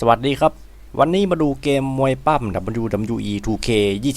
สวัสดีครับ วันนี้มาดูเกมมวยปั้ม WWE 2K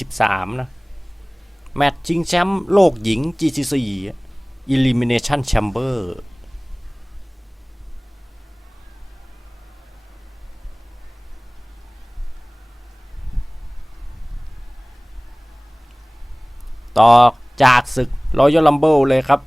23 นะ แมตช์ชิงแชมป์โลกหญิง GCC Elimination Chamber ต่อจากศึก Royal Rumble เลยครับ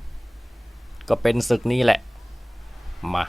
ก็เป็นศึกนี้แหละ มา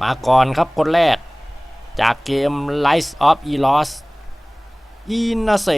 มาก่อนครับคนแรก จากเกม Rise of Elos อินาเซ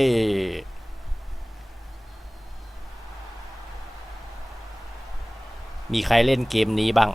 มีใครเล่นเกมนี้บ้าง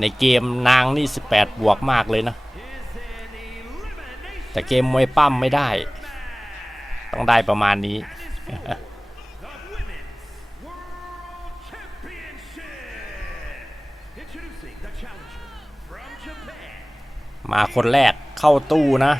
ในเกมนางนี่ 18 บวกมากเลยนะ แต่เกมมวยปั้มไม่ได้ ต้องได้ประมาณนี้ มาคนแรกเข้าตู้นะ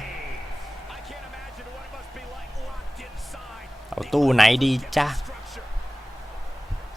เอาตู้ไหนดีจ้ะ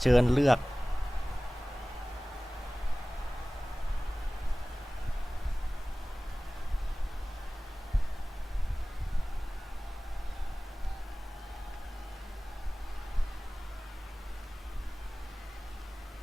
เชิญเลือก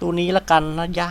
ตู้นี้ละกันนะยะ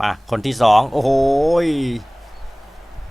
มาคนที่สองโอ้โห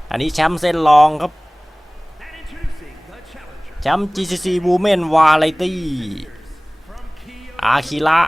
อันนี้แชมป์เส้นรองครับแชมป์ GCC Women Variety อาคิระ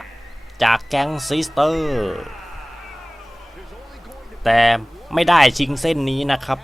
จากแก๊งซิสเตอร์แต่ไม่ได้ชิงเส้นนี้นะครับ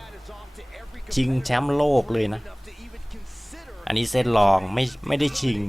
ชิงแชมป์โลกเลยนะ อันนี้เส้นรองไม่ไม่ได้ชิง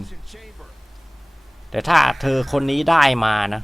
แต่ถ้าเธอคนนี้ได้มานะ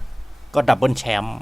ก็ดับเบิลแชมป์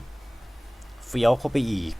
เฟี้ยวเข้าไปอีก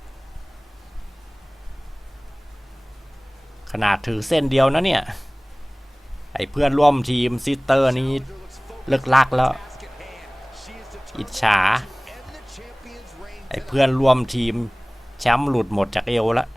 ขนาดถือเส้นเดียวนะเนี่ย ไอ้เพื่อนร่วมทีมซิสเตอร์นี้เลิกลักแล้ว อิจฉา ไอ้เพื่อนร่วมทีมแชมป์หลุดหมดจากเอวแล้ว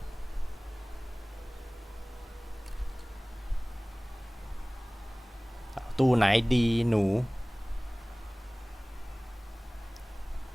ตู้ไหนดีหนู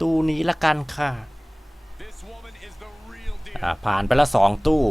ตู้นี้ละกันค่ะ ผ่านไปล้วสองตู้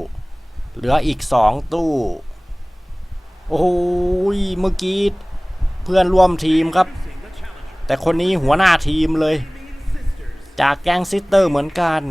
เหลืออีกสองตู้ โอ้ยเมื่อกี้เพื่อนร่วมทีมครับ แต่คนนี้หัวหน้าทีมเลย จากแก๊งซิสเตอร์เหมือนกัน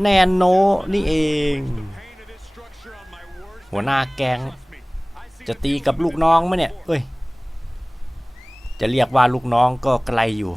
แนนโนนี่เอง หัวหน้าแก๊งจะตีกับลูกน้องไหมเนี่ย เอ้ย จะเรียกว่าลูกน้องก็ไกลอยู่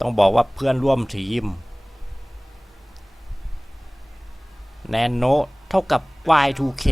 ต้องบอกว่าเพื่อนร่วมทีม แนนโนเท่ากับ Y2K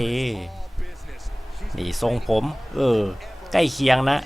นี่ทรงผม เออ ใกล้เคียงนะ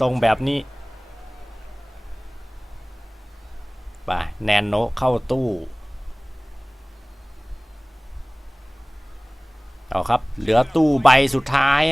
ทรงแบบนี้ไปแนนโนเข้าตู้เอาครับ เหลือตู้ใบสุดท้าย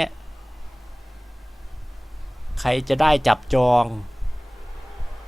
ใครจะได้จับจอง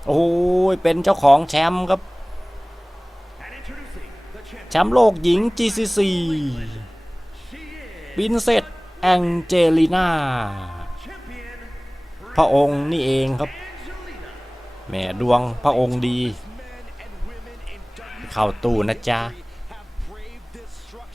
โอ้ยเป็นเจ้าของแชมป์ครับ แชมป์โลกหญิง GCC บินเซตแองเจลีน่า พระองค์นี่เองครับ แม่ดวงพระองค์ดี เข้าตู้นะจ๊ะ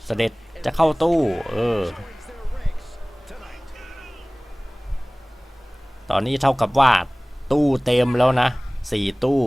เสด็จจะเข้าตู้ เออ ตอนนี้เท่ากับว่าตู้เต็มแล้วนะ สี่ตู้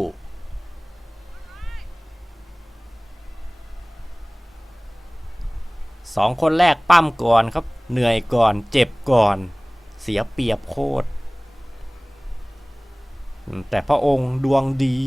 สองคนแรกปั้มก่อนครับ เหนื่อยก่อน เจ็บก่อน เสียเปรียบโคตรอืมแต่พระองค์ดวงดี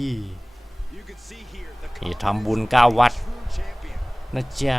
You can see here the นี่ทำบุญเก้าวัด true champion. นะจ๊ะ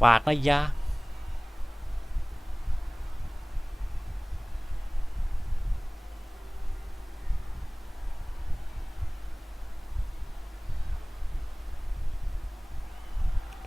ฝากนะยะ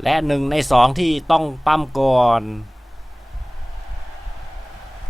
และหนึ่งในสองที่ต้องปั้มก่อน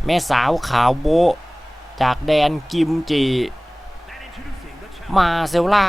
แม่สาวขาวโบ จากแดนกิมจิ มาเซลล่า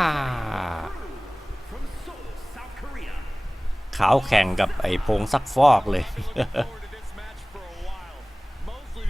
ขาวแข่งกับไอ้พงซักฟอกเลย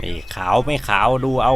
นี่ขาวไม่ขาวดูเอา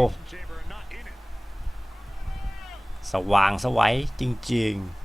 สว่างสวัยจริง ๆ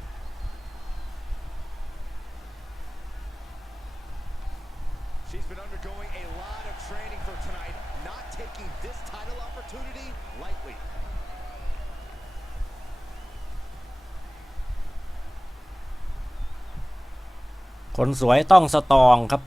คนสวยต้องสตรองครับ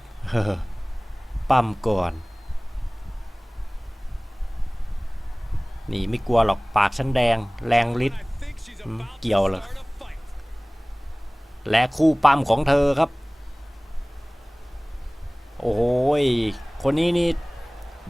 ปั้มก่อน นี่ไม่กลัวหรอกปากฉันแดง แรงฤทธิ์ I think she's Hmm, about to kiều rồi. start a fight. และคู่ปั้มของเธอครับ โอ้โหยคนนี้นี่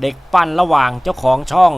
เด็กปั้นระหว่างเจ้าของช่อง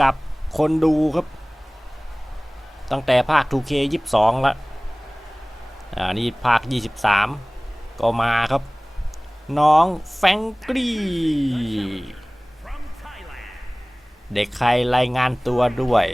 กับคนดูครับ ตั้งแต่ภาค 2K 22แล้วอ่า นี่ภาค 23 ก็มาครับ น้องแฟงกี้เด็กใครรายงานตัวด้วย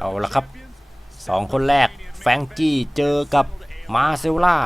เอาละครับสองคนแรกแฟงกี้เจอกับมาเซลล่า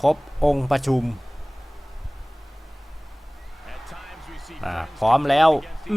ครบองค์ประชุม พร้อมแล้ว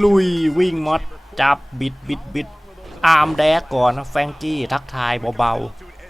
ลุยวิ่งมดจับบิดบิดบิดอาร์มแดกก่อนนะแฟงกี้ทักทายเบา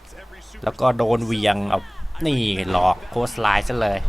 ๆ แล้วก็โดนเวียงเอานี่หลอกโคสไลน์ซะเลย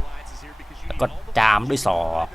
แล้วก็จามด้วยศอก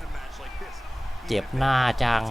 เจ็บหน้าจัง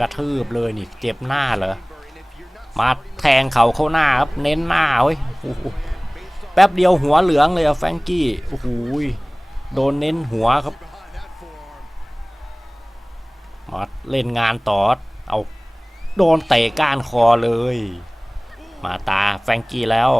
กระทืบเลยนี่เจ็บหน้าเหรอมาแทงเขาเข้าหน้าครับเน้นหน้าเว้ยโอ้โหแป๊บเดียวหัวเหลืองเลยอะแฟงกี้โอ้โหยโดนเน้นหัวครับ มาเล่นงานต่อเอาโดนเตะก้านคอเลย มาตาแฟงกี้แล้ว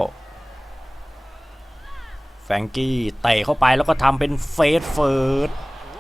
แฟงกี้เตะเข้าไปแล้วก็ทำเป็นเฟสเฟิร์ส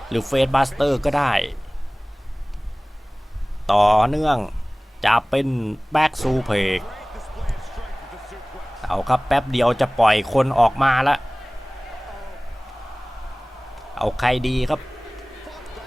หรือเฟสบัสเตอร์ก็ได้ ต่อเนื่องจะเป็นแบ็กซูเพกเอาครับแป๊บเดียวจะปล่อยคนออกมาละ เอาใครดีครับ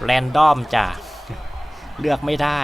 แรนดอมจ้ะ เลือกไม่ได้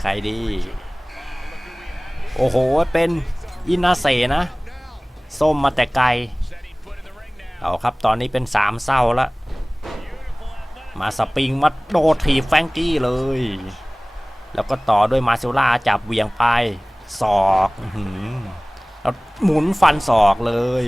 ใครดี โอ้โห เป็นอินาเซนะ ส้มมาแต่ไกล เอาครับตอนนี้เป็นสามเศร้าละ มาสปริงมาโดดถีบแฟงกี้เลย แล้วก็ต่อด้วยมาเซล่าจับเวียงไปศอกอแล้วหมุนฟันศอกเลย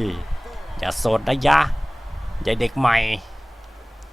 อย่าสดนะยะอย่าเด็กใหม่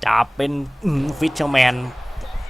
จับเป็นฟิชเชอร์แมน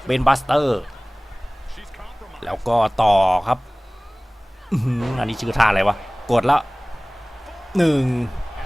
เป็นบัสเตอร์ แล้วก็ต่อครับอื้มอันนี้ชื่อท่าอะไรวะ กดแล้วหนึ่ง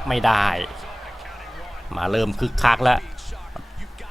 ไม่ได้ มาเริ่มคึกคักแล้ว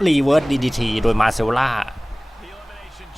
รีเวิร์สดีดีทีโดยมาเซลล่า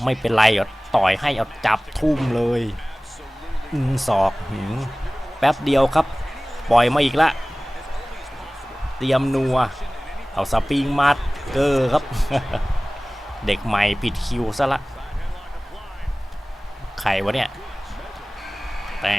ไม่เป็นไรอะต่อยให้เอาจับทุ่มเลยอืมศอกหืมแป๊บเดียวครับ ปล่อยมาอีกละ เตรียมนัว เอาสปริงมัด เกอร์ครับ เด็กใหม่ผิดคิวซะละใครวะเนี่ยแต่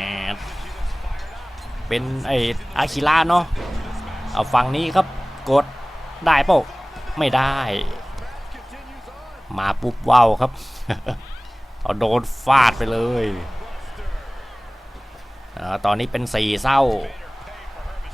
เป็นไออาคิล่าเนาะเอาฝั่งนี้ครับกดได้เปล่าไม่ได้ มาปุ๊บว้าวครับ เอาโดนฟาดไปเลยอาตอนนี้เป็นสี่เศร้า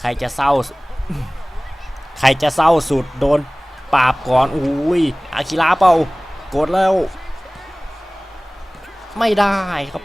ใครจะเศร้า ใครจะเศร้าสุดโดน ปราบก่อนอุ้ยอาคิระเปล่ากดแล้ว ไม่ได้ครับ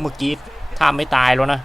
เมื่อกี้ถ้าไม่ตายแล้วนะ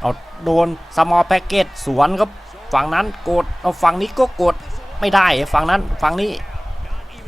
เอาโดนสมอลแพ็กเกจสวนครับฝั่งนั้นกดเอาฝั่งนี้ก็กดไม่ได้ฝั่งนั้นฝั่งนี้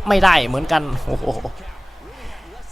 ไม่ได้เหมือนกันโอ้โห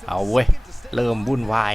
เอาเว้ยเริ่มวุ่นวาย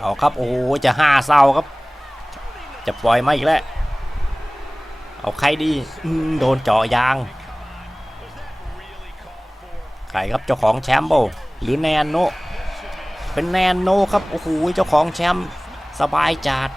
เอาครับโอ้จะห้าเศร้าครับ จะปล่อยมาอีกแล้ว เอาใครดีอืมโดนเจาะยาง ใครครับเจ้าของแชมป์เปล่าหรือแนนโน เป็นแนนโนครับโอ้โหเจ้าของแชมป์สบายจัด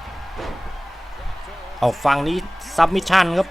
เอาฝั่งนี้ซับมิชชั่นครับ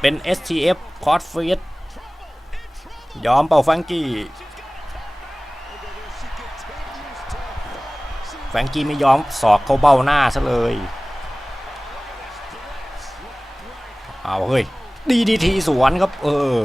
เป็น STF คอร์สเฟสยอมเป่าฟังกี้ฟรงกี้ไม่ยอมสอกเข้าเบ้าหน้าซะเลย เอาเฮ้ยดีดีทีสวนครับ เออ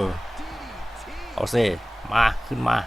เอาเซมาขึ้นมา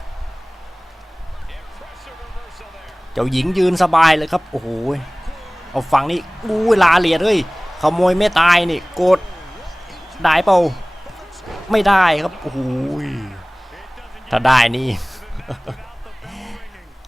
เจ้าหญิงยืนสบายเลยครับ โอ้โหเอาฝั่งนี้อู้ลาเลียดเฮ้ยขโมยไม่ตายนี่กดได้เปล่าไม่ได้ครับโอ้โหยถ้าได้นี่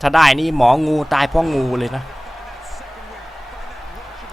ถ้าได้นี่หมองูตายเพราะงูเลยนะ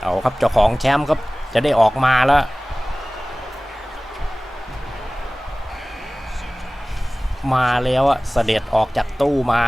เอาครับเจ้าของแชมป์ครับจะได้ออกมาแล้ว มาแล้วอะเสด็จออกจากตู้มา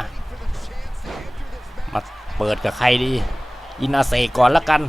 มาเปิดกับใครดี อินาเซก่อนละกัน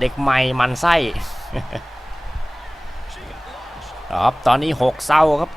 เด็กใหม่มันไส้ครับตอนนี้หกเศร้าครับ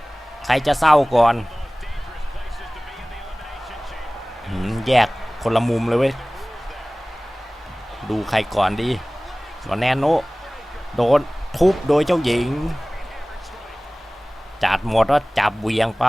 ใครจะเศร้าก่อนแยกคนละมุมเลยเว้ย ดูใครก่อนดีวันแนนโนโดนทุบโดยเจ้าหญิงจัดหมดว่าจับเวียงไป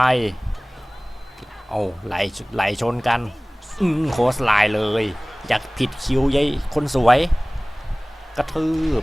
เอาไหลไหลชนกัน อืมโคสไลน์เลย อยากผิดคิวยายคนสวย กระทืบ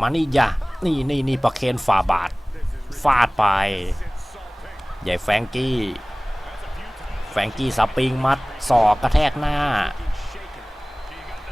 มานี่ย่านี่นี่นี่ประเคนฝ่าบาท ฟาดไป ใหญ่แฟงกี้ แฟงกี้สปริงมัดศอกกระแทกหน้า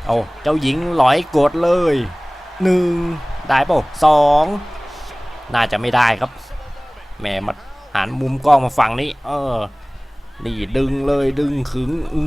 เอาเจ้าหญิงหลอยกดเลยหนึ่งได้เปล่าสองน่าจะไม่ได้ครับ แม่มา หันมุมกล้องมาฝั่งนี้ เออ นี่ดึงเลยดึงขึงอื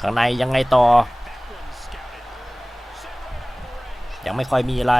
ข้างในยังไงต่อ ยังไม่ค่อยมีอะไร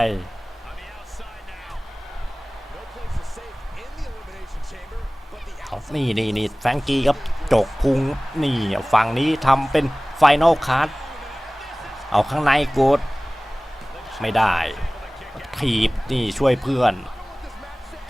นี่นี่นี่แฟรงกี้ครับจกพุงนี่ฝั่งนี้ทำเป็นไฟนอลคัทเอาข้างในกดไม่ได้ ถีบนี่ช่วยเพื่อน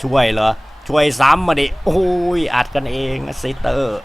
ช่วยเหรอ ช่วยซ้ำมาดิโอ้ยอัดกันเองซิสเตอร์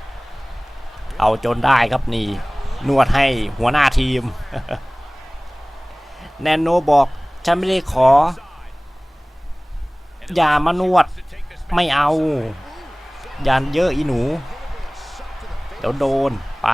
เอาจนได้ครับนี่ นวดให้หัวหน้าทีม แนนโนบอกฉันไม่ได้ขอ อย่ามานวด ไม่เอายันเยอะอีหนู เดี๋ยวโดนไป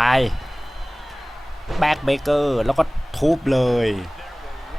แบ็กเบเกอร์แล้วก็ทุบเลย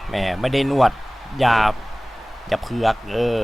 แหมไม่ได้นวด อย่าอย่าเผือกเออ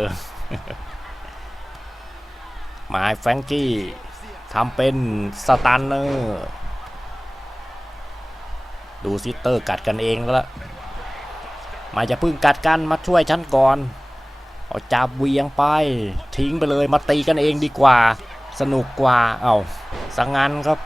มาแฟงกี้ทำเป็นสตันเนอร์ดูซิเตอร์กัดกันเองแล้วล่ะมาจะพึ่งกัดกันมาช่วยฉันก่อนเอาจับเวียงไป ทิ้งไปเลยมาตีกันเองดีกว่า สนุกกว่าเอาสังงานครับ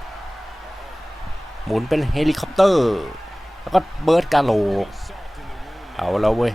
หมุนเป็นเฮลิคอปเตอร์ แล้วก็เบิร์ดกาโหลกเอาแล้วเว้ย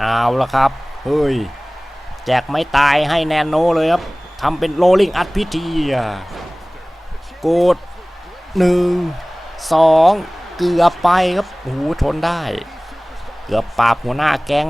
เอาแล้วครับ เฮ้ย แจกไม่ตายให้แนนโนเลยครับทำเป็นโรลลิงอัดพิธีกดหนึ่งสองเกือบไปครับโอ้โหทนได้ เกือบปราบหัวหน้าแก๊ง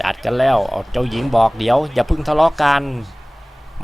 จัดกันแล้วเจ้าหญิงบอกเดี๋ยว อย่าพึ่งทะเลาะกัน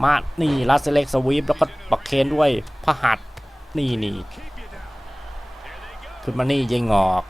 มานี่ลัสเล็กสวีปแล้วก็ปักเคนด้วยพระหัตนี่นี่ขึ้นมานี่ยิงงอก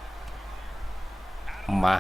มา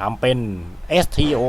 ทำเป็น STO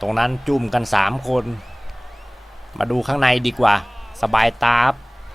ตรงนั้นจุ่มกัน 3 คน มาดูข้างในดีกว่า สบายตา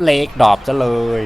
เล็กดอบซะเลย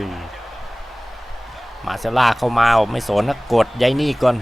มาเซล่าเข้ามาไม่สนนะกดยายนี่ก่อน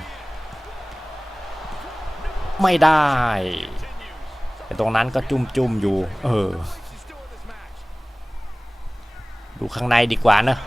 ไม่ได้แต่ตรงนั้นก็จุ่มจุ่มอยู่ เออ ดูข้างในดีกว่านะ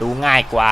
ดูง่ายกว่า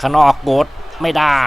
ข้างนอกกดไม่ได้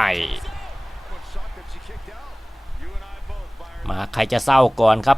มาใครจะเศร้าก่อนครับ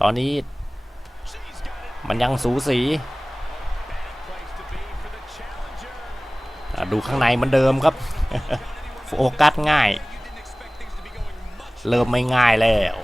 ตอนนี้มันยังสูสี ดูข้างในเหมือนเดิมครับ โฟกัสง่าย เริ่มไม่ง่ายแล้ว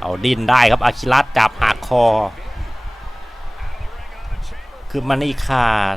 เอาดินได้ครับอาคิรัตจับหักคอ คือมันนี่ขาด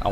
เอา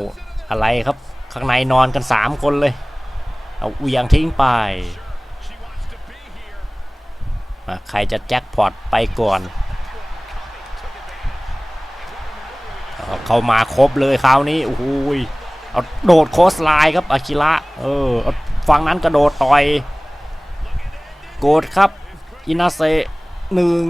อะไรครับ ข้างในนอนกันสามคนเลย เอาเวียงทิ้งไป มาใครจะแจ็คพอตไปก่อนเอเข้ามาครบเลยคราวนี้โอ้โหยเอาโดดโคสไลน์ครับอากิระเออฝั่งนั้นกระโดดต่อย โกดครับ อินาเซหนึ่ง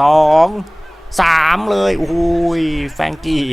สองสามเลยโอ้ยแฟงกี้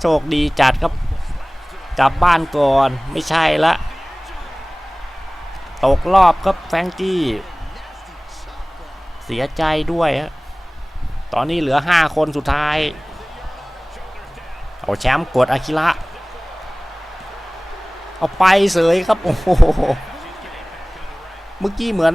โชคดีจัดครับกลับบ้านก่อนไม่ใช่ละ ตกรอบครับแฟงกี้ เสียใจด้วยฮะตอนนี้เหลือ 5 คนสุดท้าย เอาแชมป์กดอากิระ เอาไปเสยครับ โอ้โห เมื่อกี้เหมือน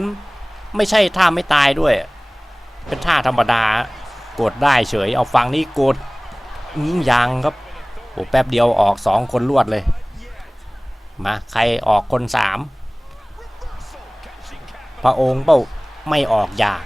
ไม่ใช่ท่าไม่ตายด้วย เป็นท่าธรรมดากดได้เฉย เอาฟังนี้กดยังครับโอ้แป๊บเดียวออกสองคนรวดเลย มา ใครออกคนสาม พระองค์เป้าไม่ออกยาก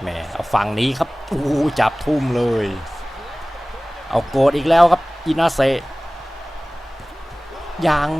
แหมเอาฝั่งนี้ครับอู้จับทุ่มเลย เอาโกดอีกแล้วครับอินาเซยัง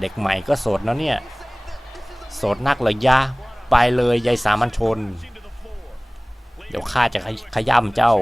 เด็กใหม่ก็โสดนะเนี่ย โสดนักเลยยะไปเลยยายสามัญชน เดี๋ยวข้าจะขยขย่ำเจ้า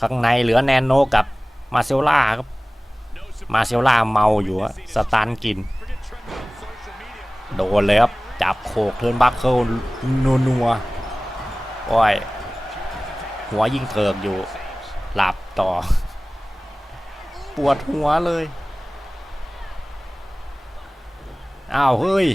ข้างในเหลือแนนโนกับมาเซลล่าครับ มาเซลล่าเมาอยู่อะสตันกิน โดนเลยครับ จับโขกเทินบัคเคิลนัวนัวๆโอ้ยหัวยิงเถิกอยู่ หลับต่อ ปวดหัวเลย อ้าว เฮ้ย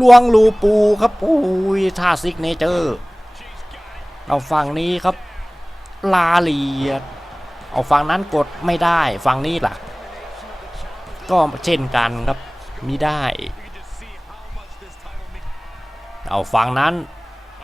ลวงลูปูครับโอ้ยท่าซิกเนเจอร์ เอาฝั่งนี้ครับ ลาเลียด เอาฝั่งนั้นกดไม่ได้ ฝั่งนี้ล่ะ ก็เช่นกันครับ มีได้ เอาฝั่งนั้น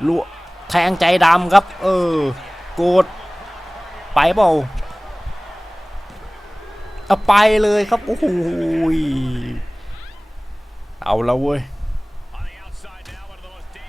ลวแทงใจดำครับ เออโกดไปเปล่าเอาไปเลยครับโอ้โหเอาแล้วเว้ย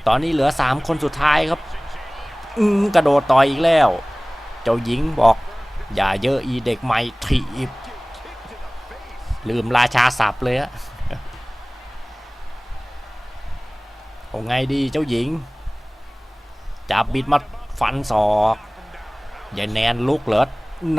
ตอนนี้เหลือสามคนสุดท้ายครับ อืมกระโดดต่อยอีกแล้ว เจ้าหญิงบอก อย่าเยอะอีเด็กใหม่ถีบลืมราชาศัพท์เลยอะ เอาไงดีเจ้าหญิง จับบิดมาฟันศอกอย่าแนนลุกเหรอ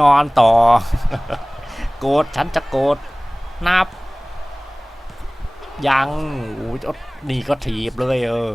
นอนต่อ โกดฉันจะโกดนับ ยังโอ้ยนี่ก็ถีบเลยเออ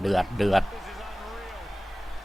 เดือดเดือด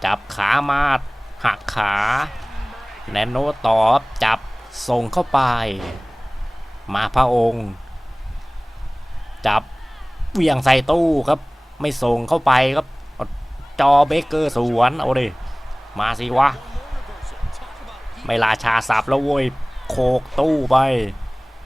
จับขามาหักขา แนนโนตอบจับส่งเข้าไป มาพระองค์ จับ เวียงใส่ตู้ครับ ไม่ส่งเข้าไปครับ จอเบเกอร์สวนเอาดิมาสิวะ ไม่ราชาสับแล้วโว้ยโคกตู้ไป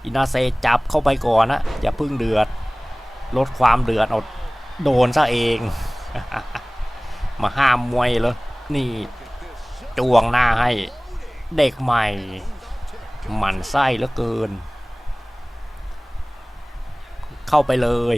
อินาเซจับเข้าไปก่อนนะอย่าพึ่งเดือด ลดความเดือดอาโดนซะเอง มาห้ามมวยเลยนี่จวงหน้าให้เด็กใหม่ หมันไส้เหลือเกิน เข้าไปเลย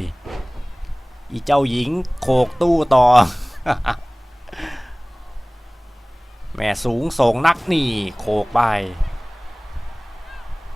อีเจ้าหญิงโขกตู้ต่อ แม่สูงส่งนักนี่ โขกไป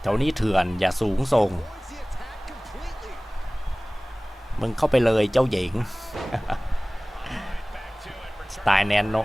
เจ้านี้เถื่อนอย่าสูงส่ง มึงเข้าไปเลยเจ้าหญิง สไตล์แนนโน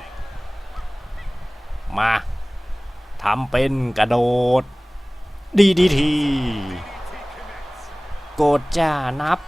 มาทำเป็นกระโดด ดีดีที โกดจ้านับ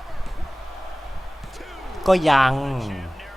ก็ยัง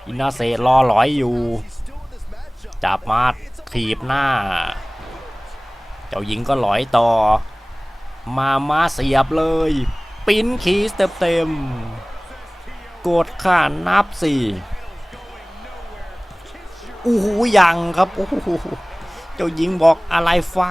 อินาเซรอหลอยอยู่ จับมาถีบหน้า เจ้าหญิงก็หลอยต่อ มามาเสียบเลย ปิ้นคีสเต็มเต็มๆกดข่านับสี่อู้หูยังครับอู้หูเจ้าหญิงบอกอะไรฟ้า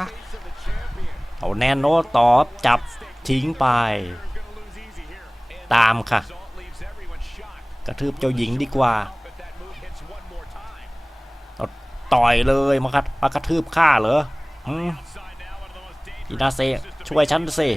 เอาแนนโนตอบจับทิ้งไป ตามค่ะ กระทืบเจ้าหญิงดีกว่าเอาต่อยเลยมาครับมากระทืบข้าเหรออินาเซช่วยฉันสิ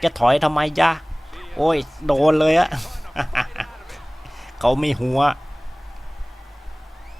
แกถอยทำไมยะโอ้ย โดนเลยอะเขามีหัว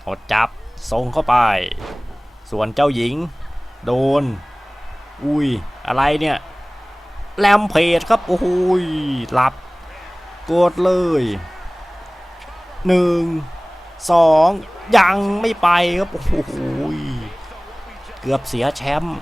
อาจับส่งเข้าไป ส่วนเจ้าหญิง โดน อุ้ย อะไรเนี่ย แลมเพจครับ โอ้ยหลับ กดเลย หนึ่งสองยังไม่ไปครับโอ้โหเกือบเสียแชมป์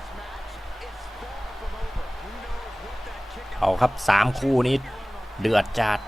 เอาครับสามคู่นี้เดือดจัด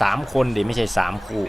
สามคนดิไม่ใช่สามคู่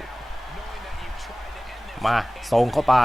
มาส่งเข้าไป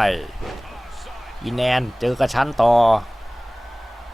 อีแนนเจอกระชั้นต่อ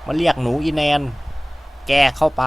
มาเรียกหนูอีแนน แกเข้าไป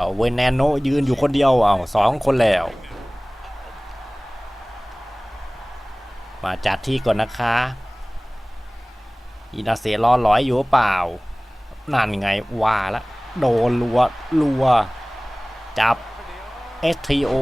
เอาเวนแนนโนยืนอยู่คนเดียวเอาสองคนแล้ว มาจัดที่ก่อนนะคะ อินาเซรอร้อยอยู่เปล่า นั่นไงว่าละโดนรัวรัว จับ STO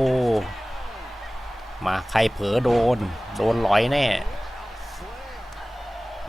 มาใครเผลอโดน โดนร้อยแน่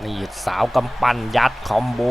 นี่สาวกำปั้นยัดคอมโบ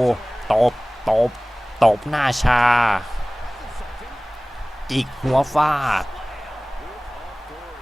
ตบ ตบ ตบหน้าชา จิกหัวฟาด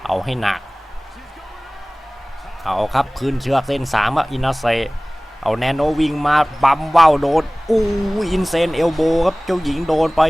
เอาให้หนัก เอาครับคืนเชือกเส้นสามอะอินาเซเอาแนโนวิ่งมาบัมว่าวโดนอู้อินเซนเอลโบครับเจ้าหญิงโดนไป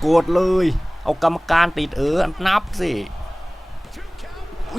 โกรธเลย เอากรรมการติดเออนับสิ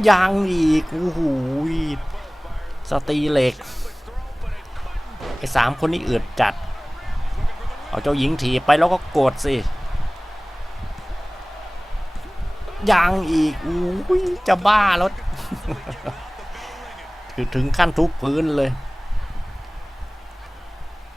ยังอีกโอ้โหสตีเหล็กไอ้สามคนนี้อืดจัด เอาเจ้าหญิงถีบไปแล้วก็โกดสิ ยังอีกอุ้ยจะบ้าแล้วถึงถึงขั้นทุบพื้นเลย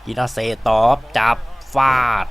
อินาเซตอบจับฟาด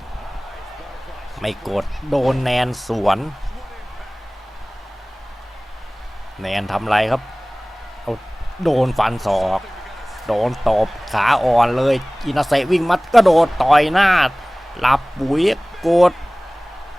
ไม่กดโดนแนนสวน แนนทำไรครับเอาโดนฟันศอก โดนตบขาอ่อนเลยอินาเซวิ่งมัดก็โดดต่อยหน้าหลับปุ๋ยกด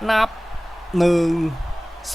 นับหนึ่ง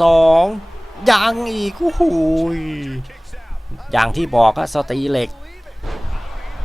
สองยังอีกโอ้ยอย่างที่บอกอะสตีเหล็ก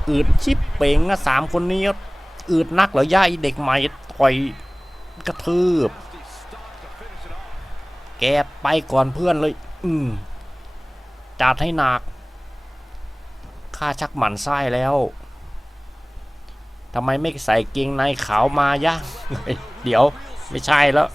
อืดชิปเป่งอะสามคนนี้อืดนักเหรอย่าเด็กใหม่ต่อยกระทืบ แกไปก่อนเพื่อนเลย อืมจัดให้หนักข้าชักหมันไส้แล้วทำไมไม่ใส่เกงในขาวมายะ เดี๋ยวไม่ใช่แล้ว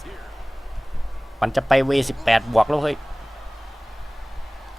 มันจะไปเวสิบแปดบวกแล้วเฮ้ย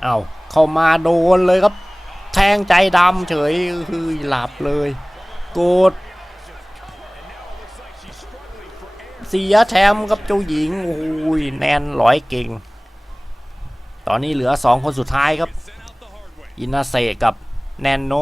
เอาเข้ามาโดนเลยครับ แทงใจดำเฉยเฮ้ยหลับเลยโกดเสียแชมป์กับเจ้าหญิงโอ้ยแนนร้อยเก่ง ตอนนี้เหลือสองคนสุดท้ายครับ อินาเซกับแนนโน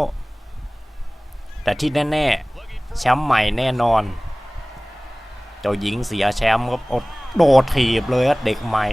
แต่ที่แน่ ๆ แชมป์ใหม่แน่นอน เจ้าหญิงเสียแชมป์ครับอด โดดถีบเลยครับเด็กใหม่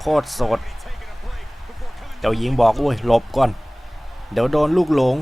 โคตรสด เจ้าหญิงบอกอุ้ยหลบก่อน เดี๋ยวโดนลูกหลง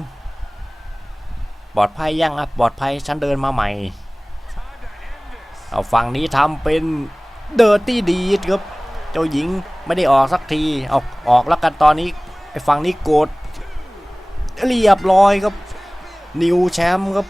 ปลอดภัยยังครับปลอดภัยฉันเดินมาใหม่เอาฝั่งนี้ทำเป็นเดอร์ตี้ดีครับ เจ้าหญิงไม่ได้ออกสักทีเอาออกแล้วกันตอนนี้ไอ้ฝั่งนี้โกดเรียบร้อยครับ นิวแชมป์ครับ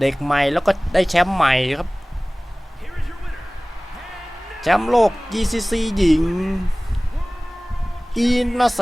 เด็กใหม่แล้วก็ได้แชมป์ใหม่ครับ แชมป์โลก GCC หญิงอินนาเซ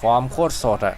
ฟอร์มโคตรสดอะ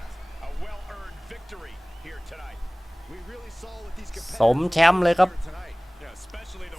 สมแชมป์เลยครับ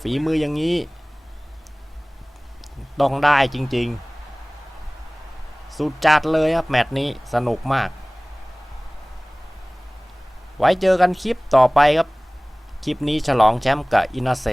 ฝีมืออย่างนี้ ต้องได้จริง ๆ สุดจัดเลยครับ แมตช์นี้สนุกมาก ไว้เจอกันคลิปต่อไปครับ คลิปนี้ฉลองแชมป์กับอินาเซ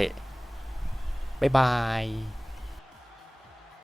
บ๊ายบาย